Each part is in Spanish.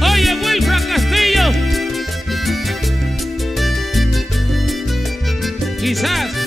Oye, Wilfran Castillo. Quizás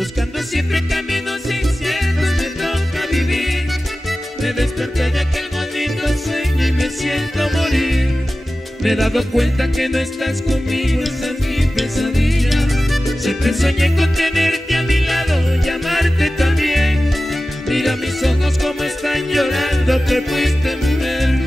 Buscando siempre caminos inciertos me toca vivir. Me desperté siento morir. Me he dado cuenta que no estás conmigo, esa es mi pesadilla. Siempre soñé con tenerte a mi lado y amarte también. Mira mis ojos como están llorando, te fuiste mujer.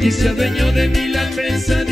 Y se adueñó de mí la pesadilla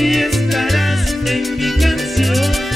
y estarás en mi canción.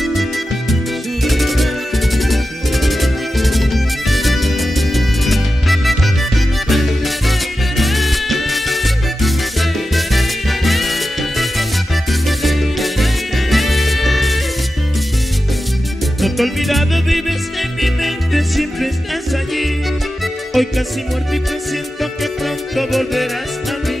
Casi muerto y te siento que pronto volverás a mí.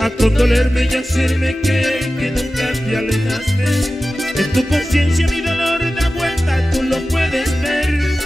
A condolerme y hacerme creer que nunca te alejaste. En tu conciencia mi dolor da vuelta, tú lo puedes ver.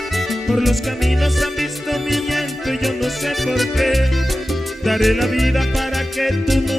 Por los caminos han visto mi llanto y yo no sé por qué. Daré la vida para que tú nunca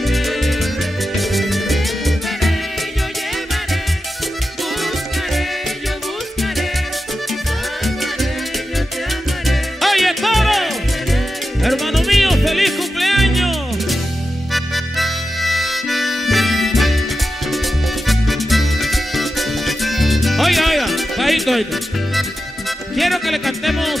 Quiero que le cantemos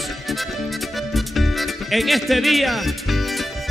en este día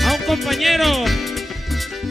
a un compañero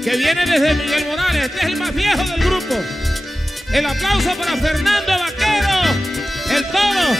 que viene desde Miguel Morales. Este es el más viejo del grupo. El aplauso para Fernando Vaquero, el toro.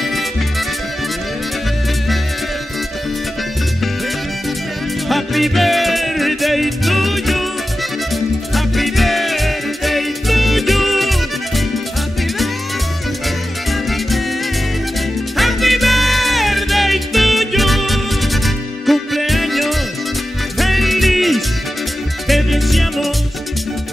Happy birthday to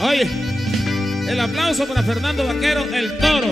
Oye, el aplauso para Fernando Vaquero, el toro.